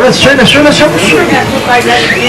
Evet söyle söyle çabuk söyle.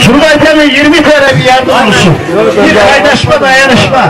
Turgay Demir 20 TL bir yardım olsun. Bir kaynaşma dayanışma.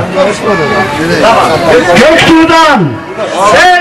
Göktuğ'dan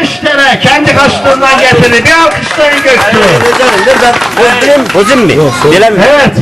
5 TL kendi kaçtığından getirdi. Bir alkışlayın Göktuğ. Bozayım mı? Gelen mi? Evet.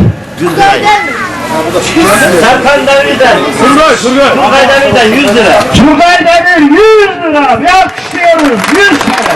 Serkan Demir'den. Turgay, Turgay. Turgay Demir'den 100 lira. Turgay Demir 100 lira. Bir alkışlıyoruz. 100 TL.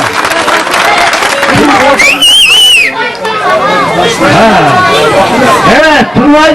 Ha.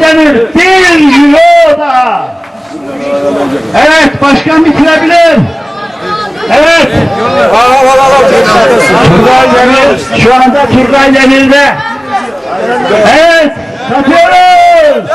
Demir 1 euro daha. Evet, başkan bitirebilir. Evet. Turgay Demir, şu anda Turgay Demir'de. Evet, satıyoruz.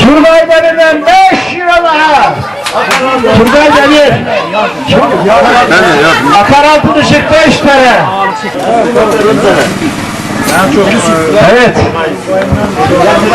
Turgay Demir'den 5 euro daha. Turgay Demir. Akaraltı ışık 5 TL. Evet.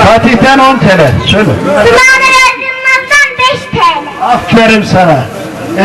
Fatih'ten 10 TL. Söyle. Sıla'nın Yılmaz'dan 5 TL. Aferin sana.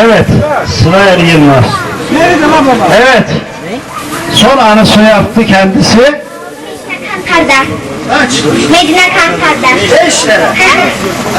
Evet. Sıra Er Yılmaz. Evet. Son anısı yaptı kendisi. Kantar'dan. Medine Kantar'dan. 5 lira.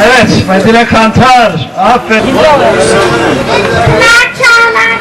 Evet. Medine Kantar. Aferin. Pınar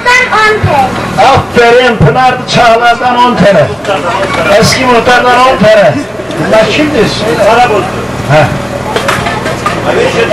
Çağlar'dan 10 TL. Aferin Pınar Çağlar'dan 10 TL. Eski muhtardan 10 TL. Bunlar kimdir? Para bul.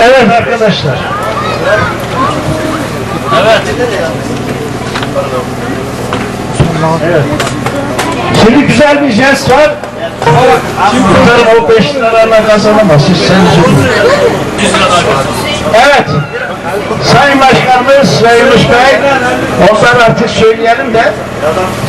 Evet arkadaşlar. Evet. Şimdi güzel bir jest var. Muhtarın o 5 liralarla kazanamaz. Siz sen üzülün. Evet. Sayın Başkanımız Yunus Bey, ondan artık söyleyelim de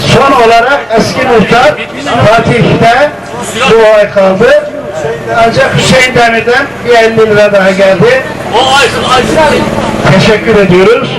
son olarak eski muhtar Fatih'te bu ay kaldı. Ancak Hüseyin Demir'den bir 50 lira daha geldi. Teşekkür ediyoruz.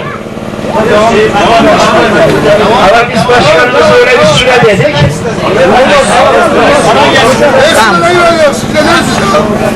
Ama biz başkanımıza öyle bir süre dedik.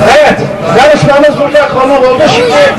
Evet, konuk oldu. Şimdi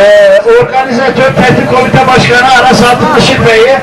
e, organizatör Tehdit Komite Başkanı Aras Altın Işık Bey'i,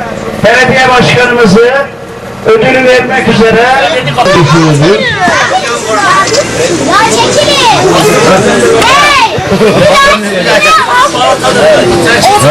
belediye başkanımızı ödülü vermek üzere Ya çekilin. Hey!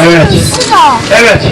Evet. Evet.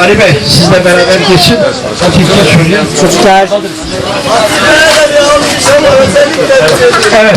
Ali Bey sizle beraber geçin. Fatih'te söyleyin. Çocuklar. Evet.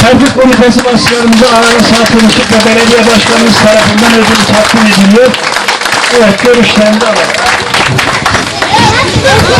Tehdit Komitesi Başkanımıza Aras Altın Işık ve belediye başkanımız tarafından ödül takdim ediliyor. Evet görüşlerini alalım.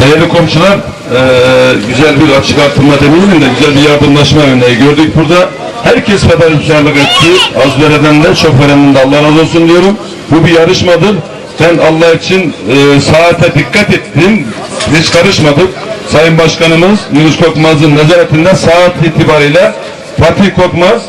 Değerli komşular, eee, güzel bir açık artırma demeyelim de güzel bir yardımlaşma örneği gördük burada. Herkes fedakarlık etti. Az verenden de çok verenden de Allah razı olsun diyorum. Bu bir yarışmadır. Ben Allah için eee, saate dikkat ettim. Hiç karışmadık. Sayın Başkanımız Yunus Korkmaz'ın nezaretinde saat itibariyle Fatih Korkmaz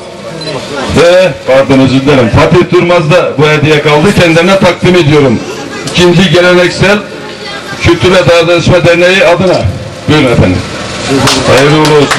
ve pardon özür dilerim Fatih Durmaz da bu hediye kaldı. Kendilerine takdim ediyorum. İkinci geleneksel Kültür ve Dayanışma Derneği adına. Buyurun efendim. Hayırlı olsun.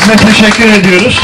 Size teşekkür ediyoruz.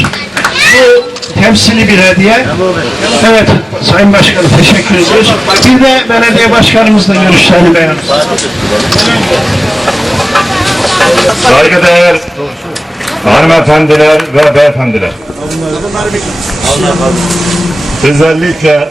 Bu temsili bir hediye. Evet, Sayın Başkanım teşekkür ediyoruz. Bir de belediye başkanımızla görüşlerini beyan. Saygıdeğer hanımefendiler ve beyefendiler. Özellikle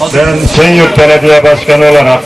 ben Şenyurt Belediye Başkanı olarak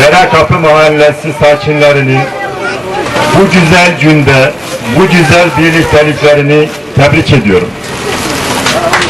Dere Kapı Mahallesi sakinlerini bu güzel günde bu güzel birlikteliklerini tebrik ediyorum.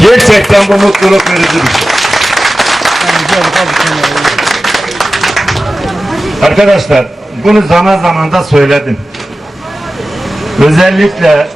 Gerçekten bu mutluluk verici bir şey. Arkadaşlar bunu zaman zaman da söyledim. Özellikle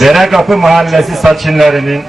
Derekapı Mahallesi sakinlerinin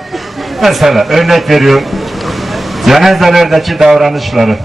mesela örnek veriyorum cenazelerdeki davranışları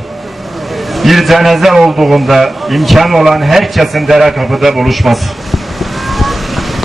bir cenaze olduğunda imkan olan herkesin Derekapı'da buluşması.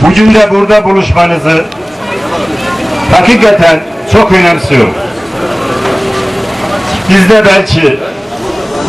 Bugün de burada buluşmanızı hakikaten çok önemsiyorum. Bizde belki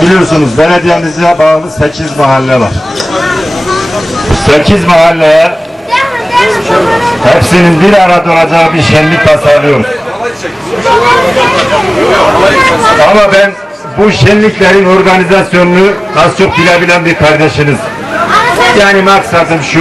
biliyorsunuz belediyemize bağlı 8 mahalle var. 8 mahalleye hepsinin bir arada olacağı bir şenlik tasarlıyoruz. Ama ben bu şenliklerin organizasyonunu az çok bilebilen bir kardeşiniz. Yani maksadım şu,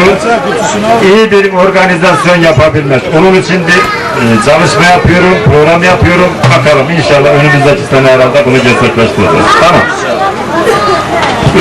iyi bir organizasyon yapabilmek. Onun için bir e, çalışma yapıyorum, program yapıyorum. Bakalım inşallah önümüzdeki sene herhalde bunu gerçekleştireceğiz. Tamam.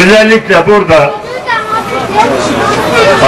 Özellikle burada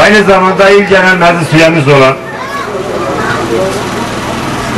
aynı zamanda il genel meclis üyemiz olan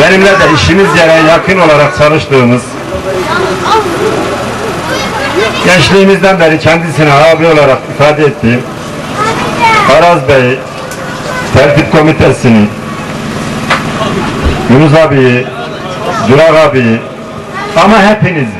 benimle de işimiz yere yakın olarak çalıştığımız gençliğimizden beri kendisine abi olarak ifade ettiğim Araz Bey, tertip komitesini, Yunus abiyi, Durak abiyi ama hepinizi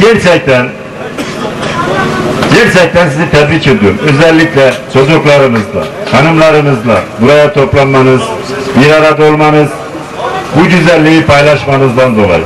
gerçekten gerçekten sizi tebrik ediyorum. Özellikle çocuklarınızla, hanımlarınızla buraya toplanmanız, bir arada olmanız, bu güzelliği paylaşmanızdan dolayı.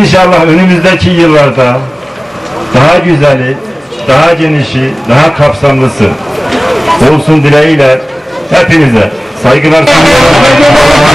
İnşallah önümüzdeki yıllarda daha güzeli, daha genişi, daha kapsamlısı olsun dileğiyle hepinize saygılar sunuyorum.